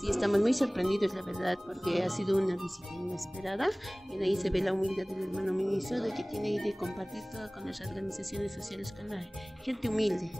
Sí, estamos muy sorprendidos, la verdad, porque ha sido una visita inesperada y de ahí se ve la humildad del hermano ministro de que tiene de compartir todo con las organizaciones sociales, con la gente humilde.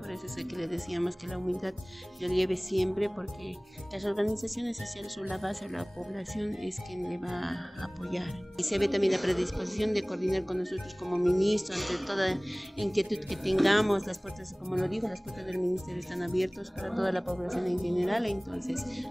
Por eso es que le decíamos que la humildad yo lleve siempre, porque las organizaciones sociales son la base, la población es quien le va a apoyar. Y se ve también la predisposición de coordinar con nosotros como ministro ante toda inquietud que tengamos. Las puertas, como lo dijo, las puertas del ministerio están abiertas para toda la población en general,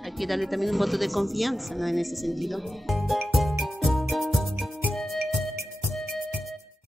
hay que darle también un voto de confianza ¿no? en ese sentido.